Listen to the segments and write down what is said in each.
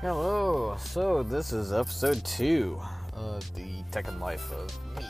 Hello, so this is episode two of the Tekken Life of me.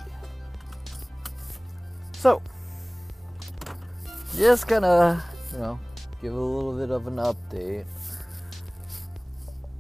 So, just gonna, you know, give a little bit of an update.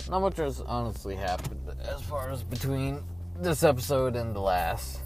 Not much has honestly happened as far as between this episode and the last,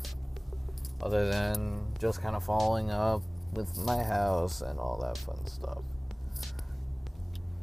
other than just kind of following up with my house and all that fun stuff.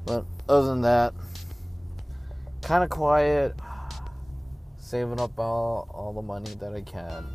But other than that, kind of quiet, saving up all, all the money that I can,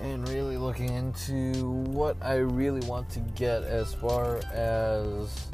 and really looking into what I really want to get as far as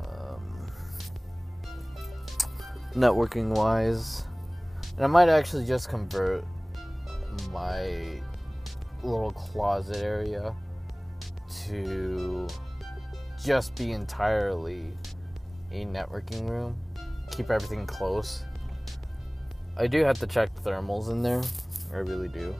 um, networking wise. And I might actually just convert my little closet area to just be entirely a networking room. Keep everything close. I do have to check thermals in there. I really do.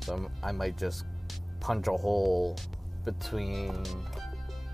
So I might just punch a hole between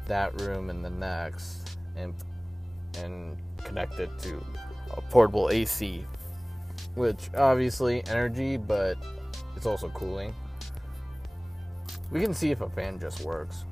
that room and the next and and connect it to a portable AC which obviously energy but it's also cooling. We can see if a fan just works.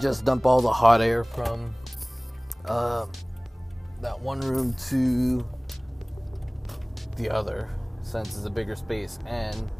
Just dump all the hot air from uh, that one room to the other since it's a bigger space and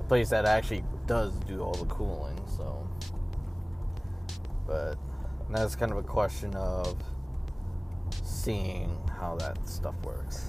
a place that actually does do all the cooling so. But that's kind of a question of seeing how that stuff works.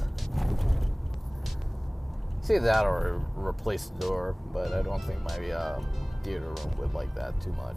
See that or replace the door but i don't think my uh, theater room would like that too much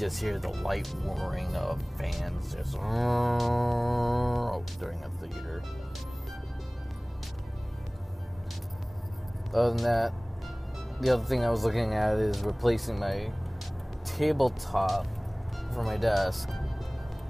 just hear the light whirring of fans just oh, during a theater. Other than that, the other thing I was looking at is replacing my tabletop for my desk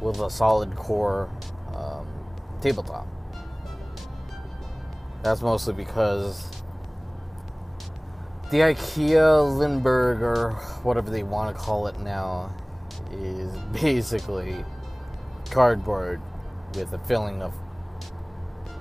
with a solid core um, tabletop. That's mostly because the IKEA Lindbergh, or whatever they want to call it now, is basically cardboard with a filling of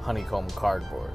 honeycomb cardboard.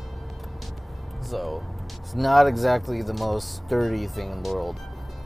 So it's not exactly the most sturdy thing in the world.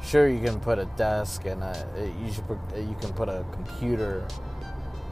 Sure, you can put a desk and a, you should put, you can put a computer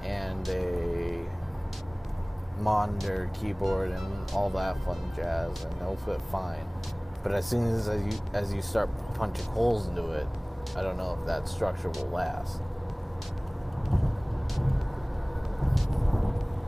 and a monitor, keyboard, and all that fun jazz, and it'll fit fine. But as soon as you as you start punching holes into it, I don't know if that structure will last.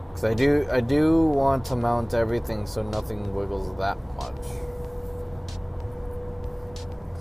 Cause I do I do want to mount everything so nothing wiggles that much.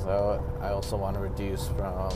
So I also want to reduce from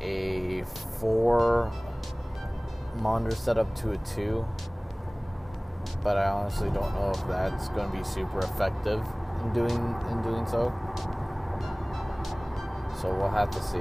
a four monitor setup to a two. But I honestly don't know if that's going to be super effective in doing in doing so. So we'll have to see.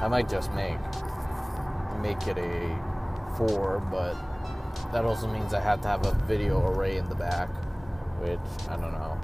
I might just make make it a four, but that also means I have to have a video array in the back, which I don't know.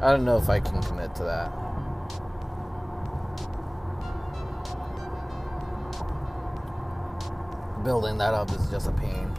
I don't know if I can commit to that. Building that up is just a pain.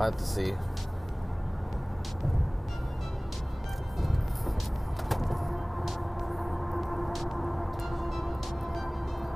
We'll have to see.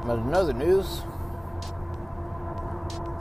But another news.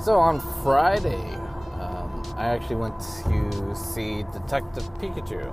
So on Friday, um, I actually went to see Detective Pikachu,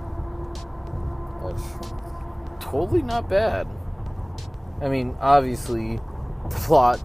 which totally not bad. I mean, obviously, the plot,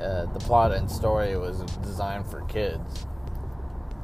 uh, the plot and story was designed for kids.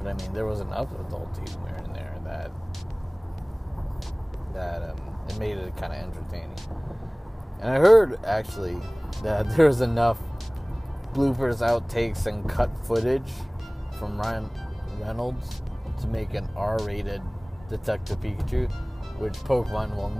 But I mean, there was enough adult humor in there that that um, it made it kind of entertaining. And I heard actually that there's enough bloopers, outtakes, and cut footage from Ryan Reynolds to make an R-rated Detective Pikachu, which Pokemon will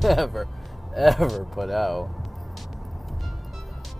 never, ever put out.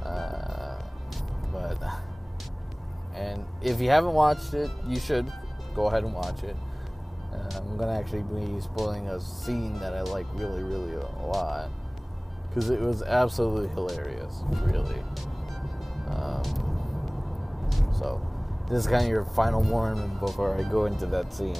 Uh, but And if you haven't watched it, you should go ahead and watch it. Uh, I'm gonna actually be spoiling a scene that I like really, really a lot because it was absolutely hilarious, really. Um, so this is kind of your final warning before I go into that scene.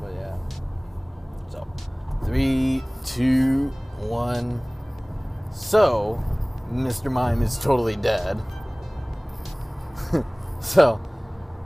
But yeah. So three, two, one. So Mr. Mime is totally dead. So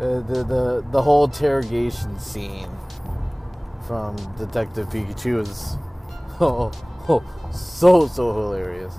uh, the the the whole interrogation scene from Detective Pikachu is oh, oh so so hilarious.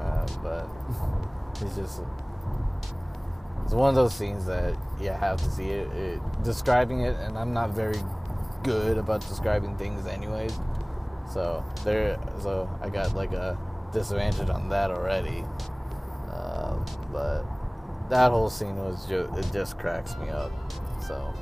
Uh, but it's just it's one of those scenes that you have to see it, it. Describing it, and I'm not very good about describing things, anyways. So there, so I got like a disadvantage on that already. But that whole scene was just it just cracks me up. So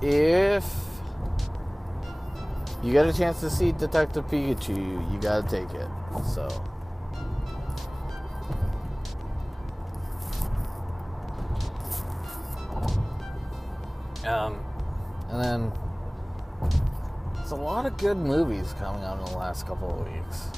if you get a chance to see Detective Pikachu, you gotta take it. So. Um, and then there's a lot of good movies coming out in the last couple of weeks.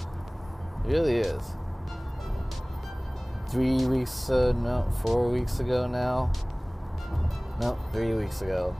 It really is. Three weeks, uh, no, four weeks ago now. No, three weeks ago.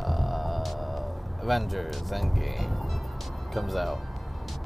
Uh, Avengers Endgame comes out.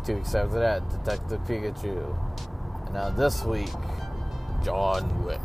Two weeks after that, Detective Pikachu. And now this week, John Wick.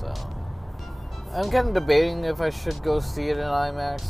So, I'm kind of debating if I should go see it in IMAX.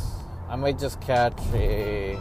I might just catch a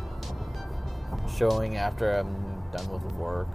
showing after I'm done with work.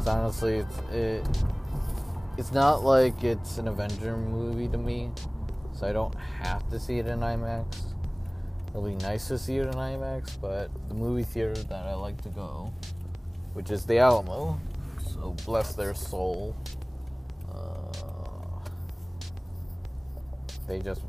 Cause honestly, it's it, it's not like it's an Avenger movie to me, so I don't have to see it in IMAX. It'll be nice to see it in IMAX, but the movie theater that I like to go, which is the Alamo, so bless their soul. Uh, they just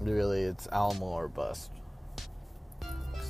really it's Alamo or bust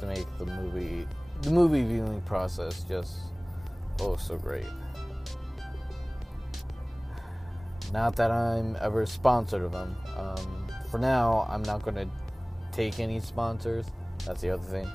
to make the movie the movie viewing process just oh so great. Not that I'm ever sponsored of them. Um, for now, I'm not going to take any sponsors. That's the other thing.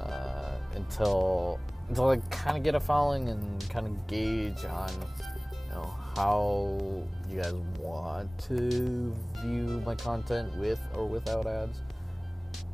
Uh, until until I kind of get a following and kind of gauge on you know how you guys want to view my content with or without ads.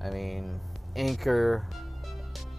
I mean, Anchor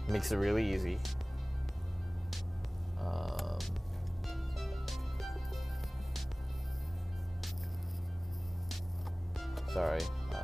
makes it really easy. Sorry, uh,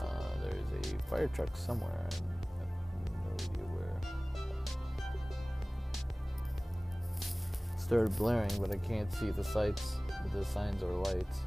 there's a fire truck somewhere. No idea where. Started blaring, but I can't see the sights, the signs or lights.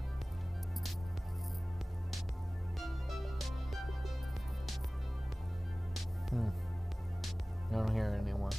Hmm. I don't hear it anymore.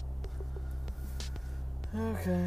Okay.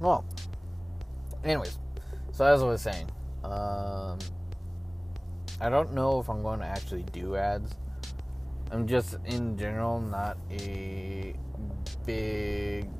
Well, anyways, so as I was saying, um, I don't know if I'm going to actually do ads. I'm just in general not a big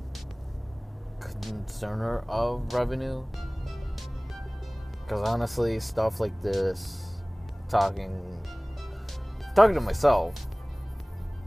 concerner of revenue. Because honestly, stuff like this, talking, talking to myself,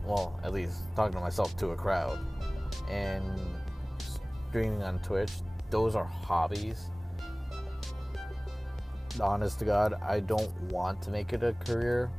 well, at least talking to myself to a crowd, and streaming on Twitch, those are hobbies. Honest to God, I don't want to make it a career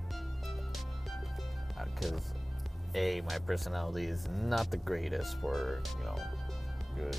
because uh, a my personality is not the greatest for you know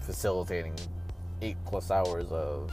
facilitating eight plus hours of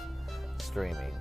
streaming.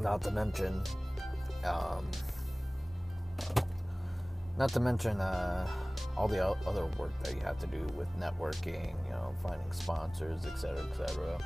Not to mention, um, not to mention uh, all the other work that you have to do with networking, you know, finding sponsors, etc., etc.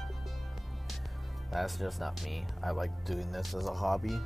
That's just not me. I like doing this as a hobby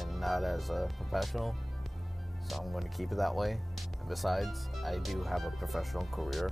and not as a professional. So I'm going to keep it that way. Besides, I do have a professional career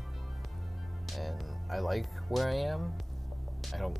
and I like where I am. I don't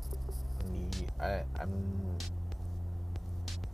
need I I'm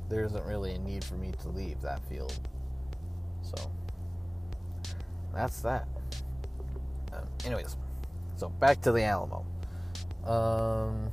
there isn't really a need for me to leave that field. So that's that. Um, anyways, So back to the Alamo. Um,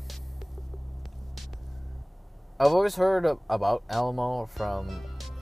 I've always heard about Alamo from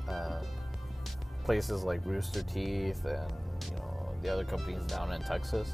uh, places like Rooster Teeth and you know the other companies down in Texas.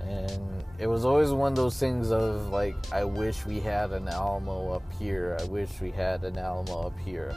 And it was always one of those things of like, I wish we had an Alamo up here. I wish we had an Alamo up here.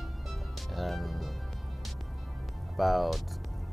And about,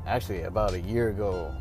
actually, about a year ago,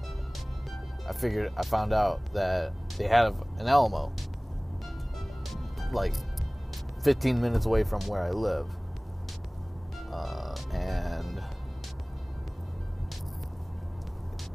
I figured, I found out that they had an Alamo like 15 minutes away from where I live. Uh, and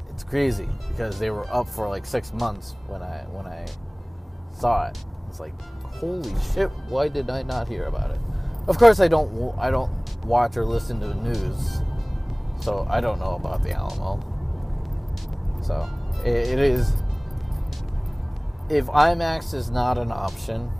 it's crazy because they were up for like six months when I when I saw it. It's like, holy shit! Why did I not hear about it? Of course, I don't. I don't watch or listen to the news, so I don't know about the Alamo. So it, it is. If IMAX is not an option,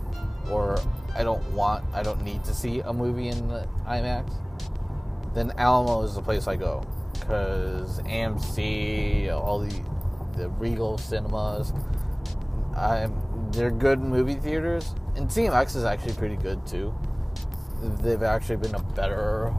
or I don't want, I don't need to see a movie in the IMAX, then Alamo is the place I go because AMC, all the the Regal cinemas, I'm they're good movie theaters, and CMX is actually pretty good too. They've actually been a better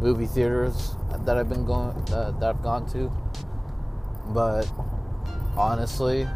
movie theaters that I've been going that I've gone to, but honestly,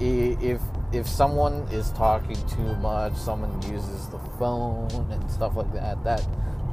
if if someone is talking too much, someone uses the phone and stuff like that, that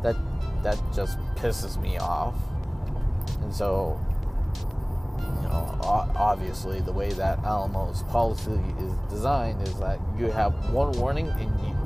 that that just pisses me off. And so, you know, obviously, the way that Alamo's policy is designed is that you have one warning, and you,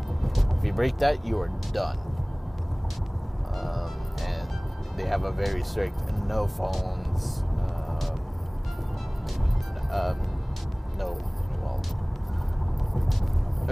if you break that, you are done. Um, and they have a very strict no phones, um, um,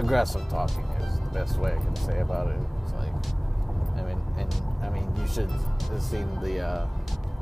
aggressive talking is the best way I can say about it. It's like, I mean, and I mean, you should have seen the uh,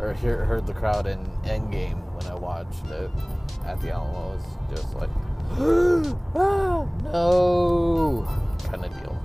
or hear, heard the crowd in Endgame when I watched it at the Alamo. It's just like, ah, no, kind of deal.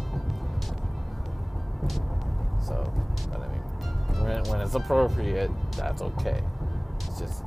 So, but I mean, when, when it's appropriate, that's okay. It's just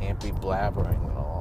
can't be blabbering on.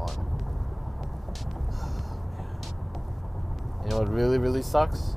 You know what really, really sucks?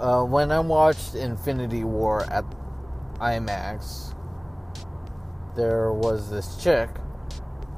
Uh, when I watched Infinity War at IMAX, there was this chick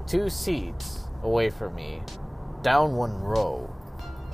two seats away from me, down one row,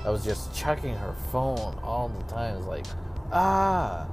I was just checking her phone all the time. It's like, ah.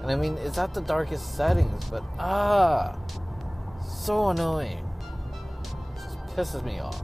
And I mean, it's at the darkest settings, but ah. So annoying. It just pisses me off.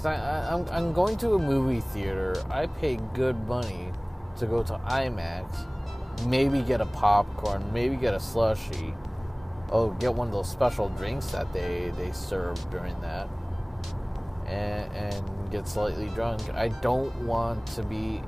Because I, I, I'm, I'm going to a movie theater. I pay good money to go to IMAX maybe get a popcorn, maybe get a slushy. Oh, get one of those special drinks that they they serve during that, and and get slightly drunk. I don't want to be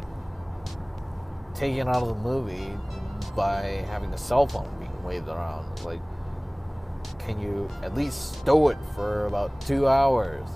taken out of the movie by having a cell phone being waved around. Like, can you at least stow it for about two hours?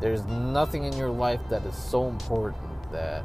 There's nothing in your life that is so important that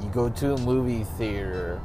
you go to a movie theater,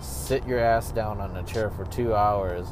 sit your ass down on a chair for two hours,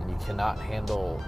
and you cannot handle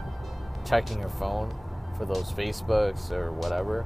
checking your phone for those Facebooks or whatever.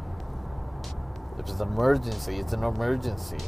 If it's an emergency, it's an emergency.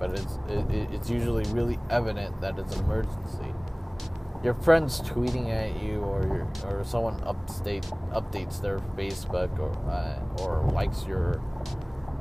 But it's it, it's usually really evident that it's an emergency. Your friends tweeting at you, or your, or someone update updates their Facebook, or uh, or likes your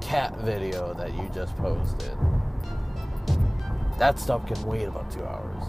cat video that you just posted. That stuff can wait about two hours.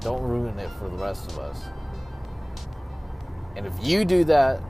Don't ruin it for the rest of us. And if you do that,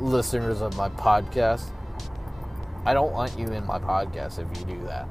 listeners of my podcast, I don't want you in my podcast if you do that.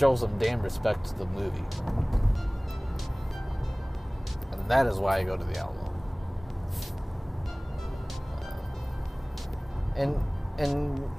Show some damn respect to the movie. And that is why I go to the Alamo. and and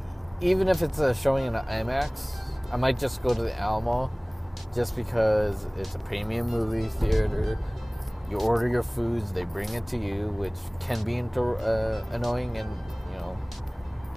even if it's a showing in an IMAX, I might just go to the Alamo, just because it's a premium movie theater. You order your foods, they bring it to you, which can be inter- uh, annoying and you know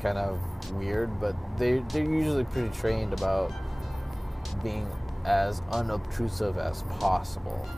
kind of weird, but they they're usually pretty trained about being as unobtrusive as possible.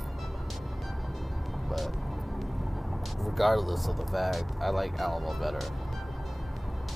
But regardless of the fact, I like Alamo better.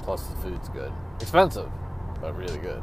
Plus, the food's good. Expensive, but really good.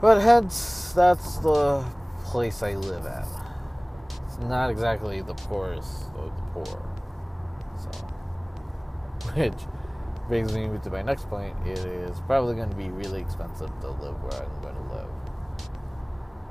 But hence, that's the place I live at. It's not exactly the poorest of the poor. So, which brings me to my next point. It is probably going to be really expensive to live where I'm going to live.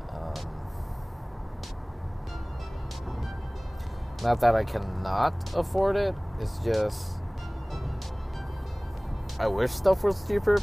Um, not that I cannot afford it. It's just I wish stuff was cheaper.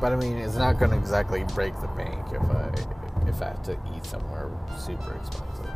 But I mean, it's not going to exactly break the bank if I if I have to eat somewhere super expensive.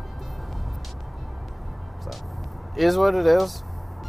So, is what it is.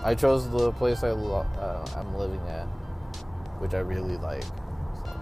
I chose the place I lo- uh, I'm living at, which I really like. So.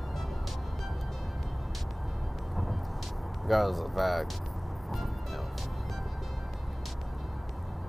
Regardless of fact, you know,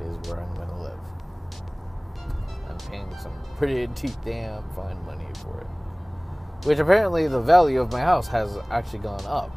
is where I'm to live. I'm paying some pretty damn fine money for it. Which apparently the value of my house has actually gone up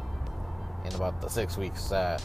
in about the six weeks that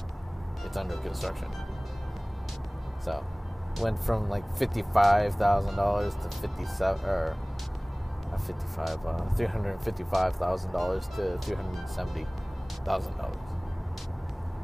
it's under construction. So, went from like fifty-five thousand dollars to fifty-seven or not fifty-five, uh, three hundred fifty-five thousand dollars to three hundred seventy thousand dollars.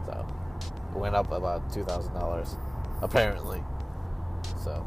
So, it went up about two thousand dollars, apparently. So,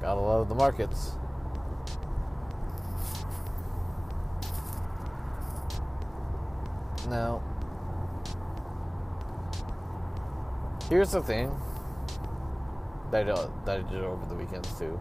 gotta love the markets. Now, here's the thing that I, that I did over the weekends too.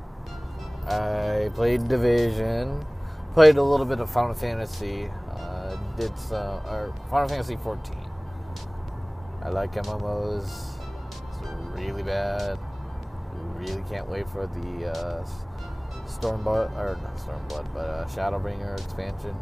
I played Division, played a little bit of Final Fantasy, uh, did some or Final Fantasy 14. I like MMOs. It's really bad. Really can't wait for the uh, Stormblood or not Stormblood, but uh, Shadowbringer expansion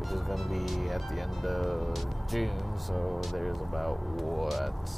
which is going to be at the end of June. So there's about what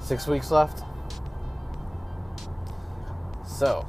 six weeks left. So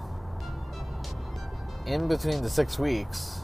in between the six weeks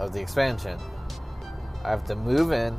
of the expansion, I have to move in,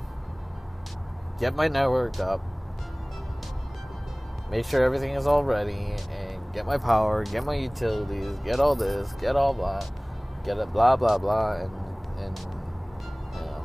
get my network up, make sure everything is all ready, and get my power, get my utilities, get all this, get all blah, get it blah blah blah, and and you know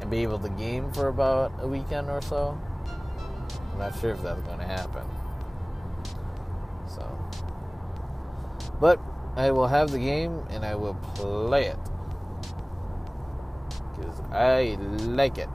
and be able to game for about a weekend or so. I'm not sure if that's going to happen. But I will have the game and I will play it because I like it.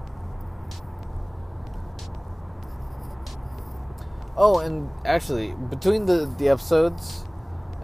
Oh, and actually, between the, the episodes,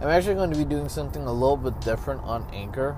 I'm actually going to be doing something a little bit different on Anchor.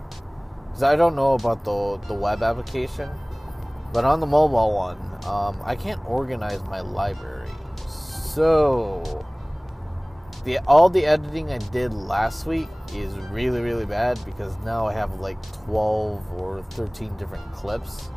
Because I don't know about the, the web application, but on the mobile one, um, I can't organize my library. So, the all the editing I did last week is really really bad because now I have like 12 or 13 different clips.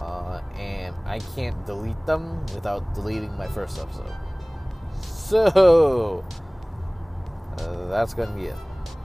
Uh, and I can't delete them without deleting my first episode. So, uh, that's gonna be it.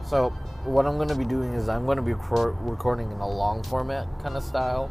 So, what I'm to be doing is I'm to be recording in a long format kind of style.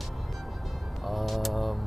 Um,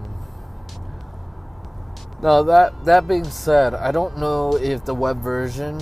now that that being said, I don't know if the web version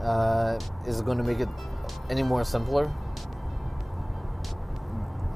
uh, is going to make it any more simpler.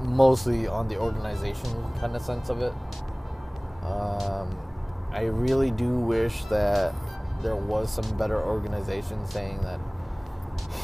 Mostly on the organization kind of sense of it. Um, I really do wish that there was some better organization saying that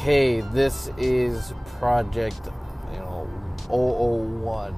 hey, this is project, you know, 001.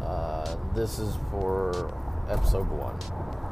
Uh, this is for episode one.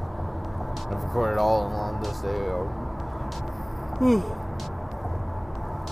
I've recorded all along this day.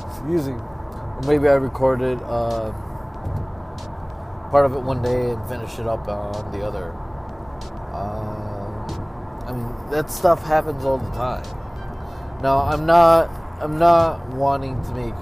Excuse me. Or maybe I recorded uh, part of it one day and finish it up on the other. Um, I mean, that stuff happens all the time. Now, I'm not I'm not wanting to make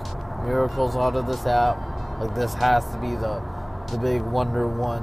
miracles out of this app. Like this has to be the the big Wonder One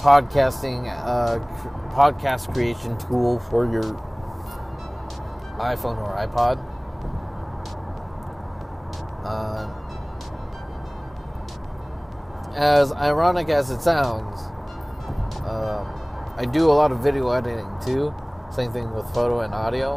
podcasting uh, podcast creation tool for your iPhone or iPod. Uh, as ironic as it sounds, um, I do a lot of video editing too. Same thing with photo and audio.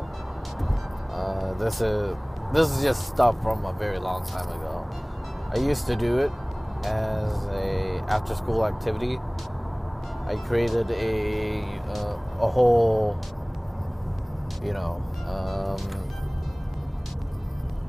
Uh, this is this is just stuff from a very long time ago. I used to do it as a after school activity. I created a uh, a whole you know um,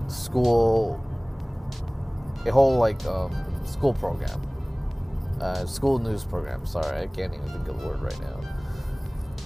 school a whole like um, school program. Uh, school news program sorry i can't even think of the word right now.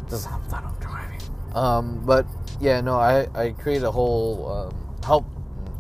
Just that i'm driving. Um, but yeah no i i created a whole um, help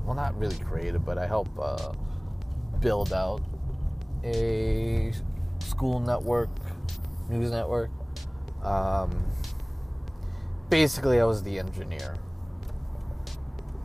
well not really created but i help uh, build out a school network news network. Um, basically i was the engineer.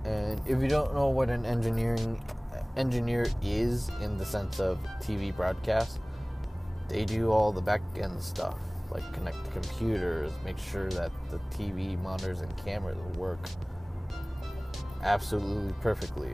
And if you don't know what an engineering engineer is in the sense of TV broadcast, they do all the back end stuff, like connect the computers, make sure that the TV monitors and cameras work absolutely perfectly,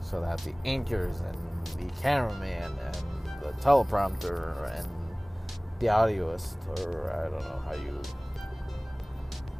so that the anchors and the cameraman and the teleprompter and the audioist, or I don't know how you,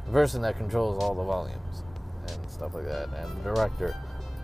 the person that controls all the volumes and stuff like that, and the director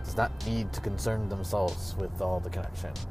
does not need to concern themselves with all the connections.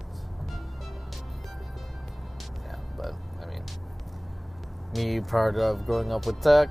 Yeah, but I mean, me part of growing up with tech,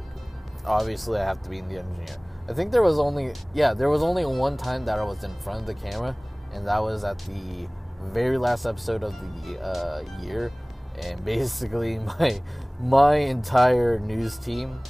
obviously I have to be in the engineer. I think there was only yeah, there was only one time that I was in front of the camera, and that was at the very last episode of the uh, year, and basically my my entire news team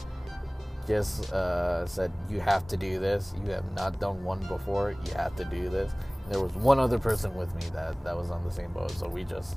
just uh, said you have to do this. You have not done one before. You have to do this. And there was one other person with me that that was on the same boat, so we just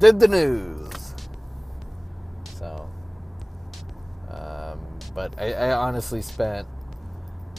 did the news. So, um, but I, I honestly spent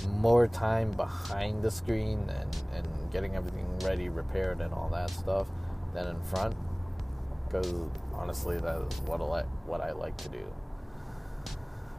more time behind the screen and, and getting everything ready, repaired, and all that stuff than in front. Because honestly, that is what I what I like to do.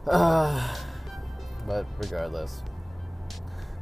Uh, but regardless,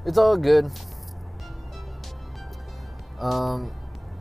it's all good. Um,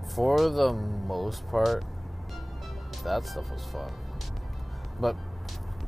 for the most part, that stuff was fun. But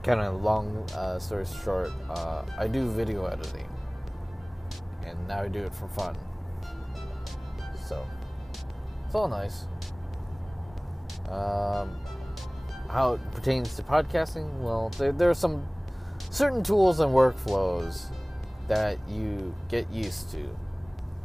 kind of long uh, story short, uh, I do video editing, and now I do it for fun. So it's all nice. Um, how it pertains to podcasting, well, there, there are some certain tools and workflows that you get used to.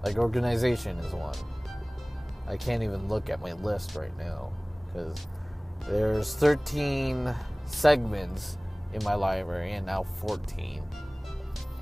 Like organization is one. I can't even look at my list right now because there's 13 segments in my library and now 14.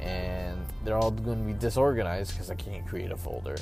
And they're all going to be disorganized because I can't create a folder.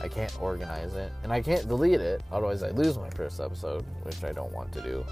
I can't organize it. And I can't delete it, otherwise, I lose my first episode, which I don't want to do.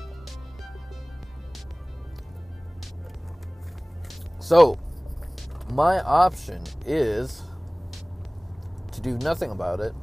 So, my option is to do nothing about it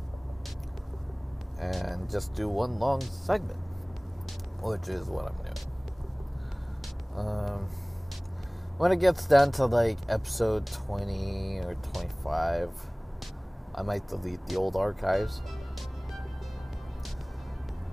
and just do one long segment, which is what I'm doing. Um, when it gets down to like episode 20 or 25, I might delete the old archives.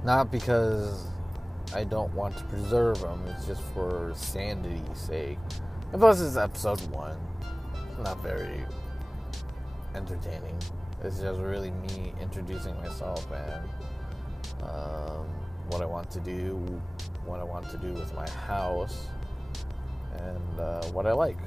Not because I don't want to preserve them, it's just for sanity's sake. And plus, it's episode one. It's not very entertaining. It's just really me introducing myself and um, what I want to do, what I want to do with my house, and uh, what I like.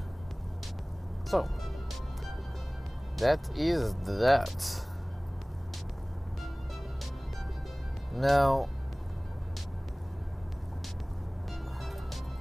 So, that is that. Now,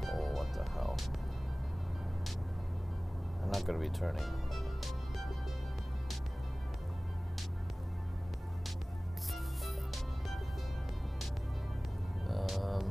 oh, what the hell? I'm not going to be turning. Um,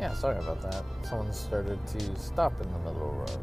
yeah, sorry about that. Someone started to stop in the middle of the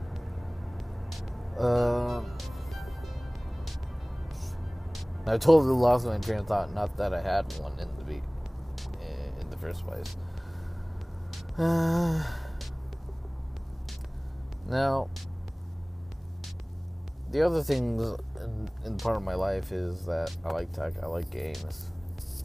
road. Um, I totally lost my train of thought. Not that I had one in the be- in the first place. Uh, now, the other things in, in part of my life is that I like tech. I like games.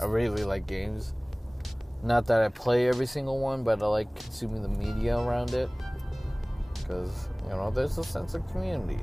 I really like games. Not that I play every single one, but I like consuming the media around it. Because, you know, there's a sense of community.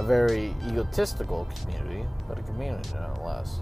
A very egotistical community, but a community nonetheless.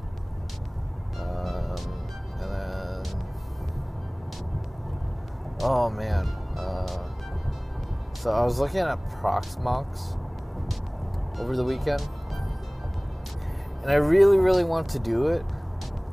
Um, and then. Oh man. Uh, so I was looking at Proxmox over the weekend. And I really, really want to do it.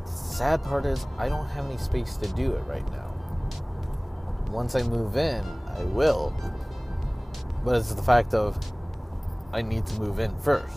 Sad part is, I don't have any space to do it right now. Once I move in, I will. But it's the fact of, I need to move in first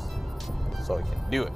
so I can do it.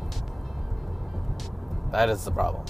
That is the problem.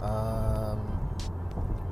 Um,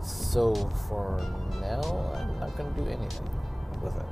so for now, I'm not going to do anything with it.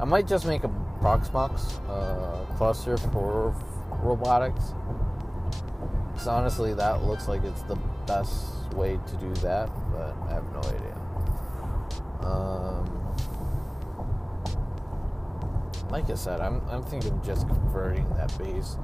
I might just make a Proxmox uh, cluster for robotics. Because honestly, that looks like it's the best way to do that, but I have no idea. Um, like I said, I'm, I'm thinking of just converting that base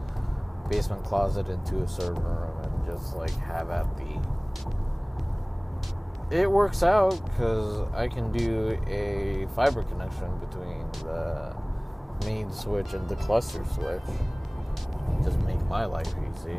basement closet into a server room and just like have at the it works out because I can do a fiber connection between the main switch and the cluster switch. Just make my life easy.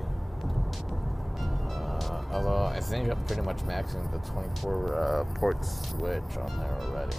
Uh, although I think I'm pretty much maxing the 24 uh, port switch on there already.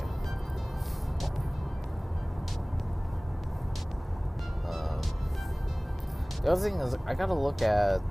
The other thing is, I gotta look at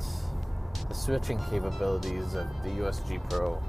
the switching capabilities of the USG Pro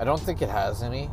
I don't think it has any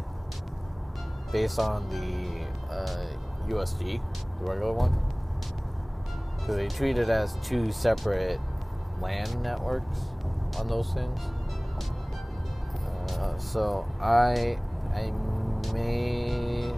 based on the uh, USG, the regular one. Because they treat it as two separate LAN networks on those things. Uh, so I I may,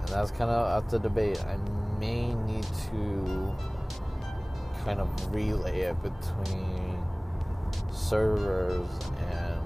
and that's kind of up to debate. I may need kind of relay it between servers and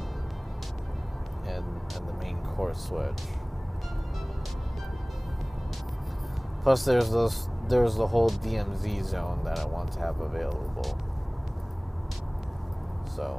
and, and the main core switch. Plus, there's those there's the whole DMZ zone that I want to have available. So,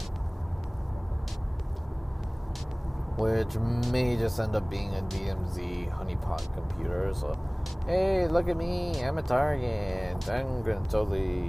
which may just end up being a DMZ honeypot computer. So, hey, look at me, I'm a target. I'm gonna totally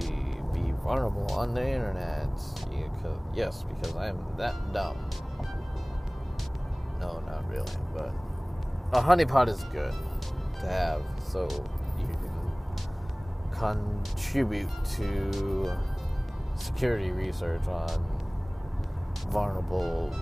be vulnerable on the internet. Yeah, yes, because I'm that dumb. No, not really. But a honeypot is good to have, so you can contribute to security research on vulnerable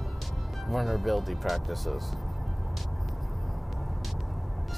vulnerability practices.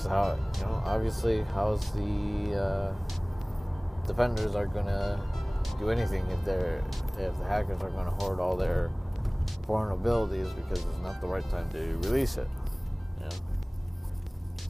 How you know obviously how's the uh, defenders are gonna do anything if they're if the hackers are gonna hoard all their vulnerabilities because it's not the right time to release it.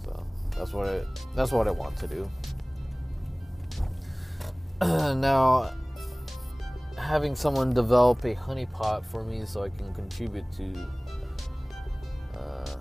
So that's what it that's what I want to do. now having someone develop a honeypot for me so I can contribute to uh,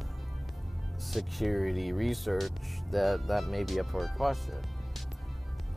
security research that that may be up for question.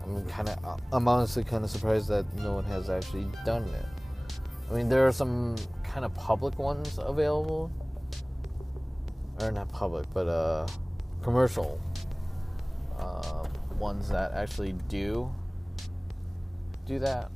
I'm kind of I'm honestly kind of surprised that no one has actually done it. I mean, there are some kind of public ones available, or not public, but uh, commercial uh, ones that actually do do that.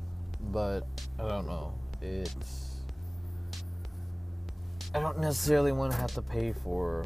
But I don't know. It's I don't necessarily want to have to pay for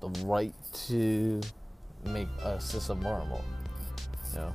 the right to make a system vulnerable. You know.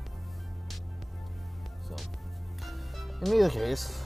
So, in either case,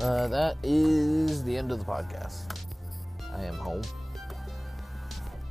uh, that is the end of the podcast. I am home.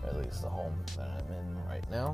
Or at least the home that I'm in right now.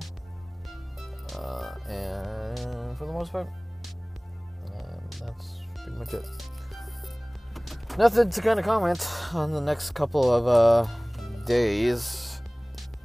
Uh, and for the most part, uh, that's pretty much it. Nothing to kind of comment on the next couple of uh, days.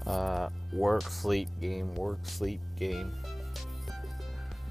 Uh, work, sleep, game, work, sleep, game.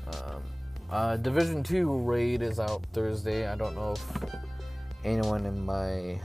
Um, uh, Division 2 raid is out Thursday. I don't know if anyone in my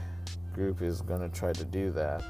group is going to try to do that.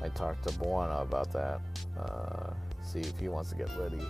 I talked to Buana about that. Uh, see if he wants to get ready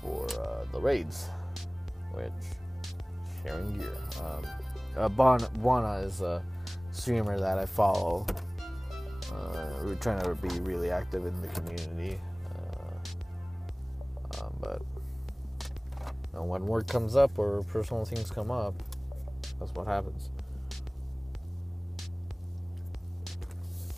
for uh, the raids, which sharing gear. Um, uh, Buana is a streamer that I follow. Uh, we're trying to be really active in the community. Uh, um, but you know, when work comes up or personal things come up, that's what happens.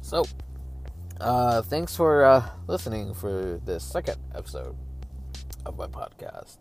So, uh, thanks for uh, listening for this second episode of my podcast.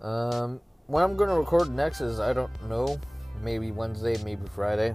Um, I'm going to record next is I don't know. Maybe Wednesday, maybe Friday.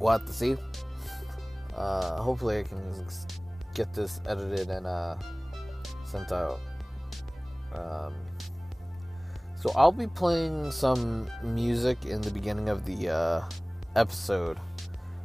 We'll have to see. Uh, hopefully, I can get this edited and uh, sent out. Um, so I'll be playing some music in the beginning of the uh, episode.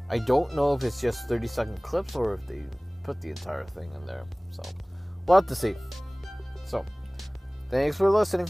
I don't know if it's just 30 second clips or if they put the entire thing in there. So we'll have to see. So, thanks for listening.